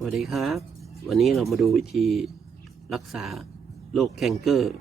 สวัสดีครับ วันนี้เรามาดูวิธีรักษาโรคแคนเกอร์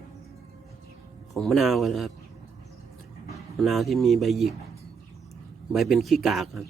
ของมะนาวกันะครับ มะนาวที่มีใบหยิก ใบเป็นขี้กากครับ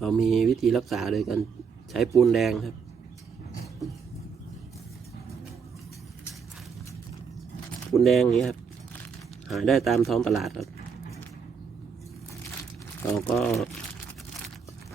เรามีวิธีรักษาโดยการใช้ปูนแดงครับ ปูนแดงอย่างนี้ครับ หาได้ตามท้องตลาดครับ เราก็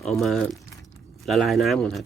เอามา ละลายน้ำก่อนครับ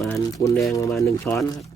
มาณปูนแดงประมาณหนึ่งช้อนครับ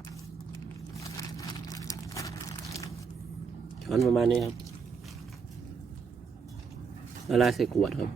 ช้อนประมาณนี้ครับละลายใส่ขวดครับ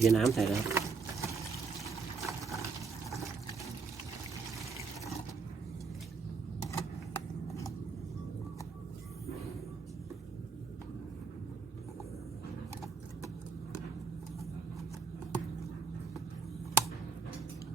เทน้ำใส่แล้ว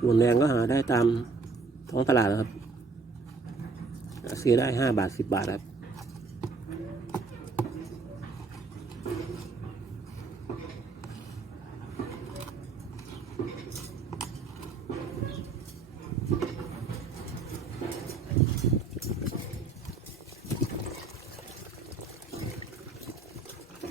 หมุนแรงก็หาได้ตามท้องตลาดนะครับ ซื้อได้ห้าบาทสิบบาทครับ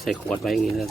ใส่ขวดไว้อย่างนี้ครับ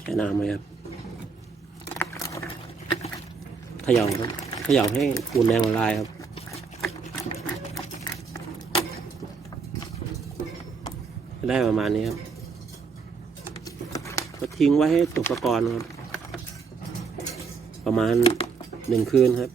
แช่น้ำไว้ครับเขย่าครับเขย่าให้ปูนแดงละลายครับได้ประมาณนี้ครับก็ทิ้งไว้ให้ตกตะกอนครับ ประมาณ หนึ่งคืนครับ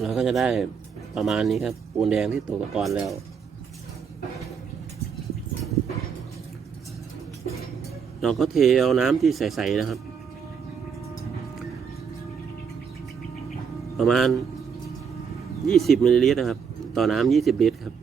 เราก็จะได้ประมาณนี้ครับ ปูนแดงที่ตกตะกอนแล้วเราก็เทเอาน้ำที่ใสๆนะครับ ประมาณยี่สิบมิลลิลิตรนะครับ ต่อน้ำยี่สิบลิตรครับ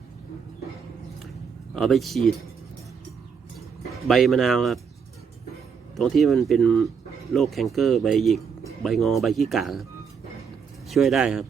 เอาไปฉีด ใบมะนาวครับ ตรงที่มันเป็นโรคแคนเกอร์ใบหยิกใบงอใบขี้กาครับช่วยได้ครับ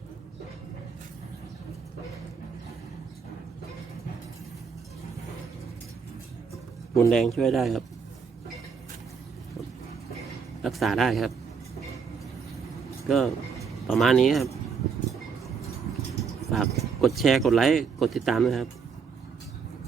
ปูนแดงช่วยได้ครับ รักษาได้ครับ ก็ประมาณนี้ครับ ฝากกดแชร์กดไลค์ กดติดตามด้วยครับ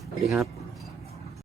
สวัสดีครับ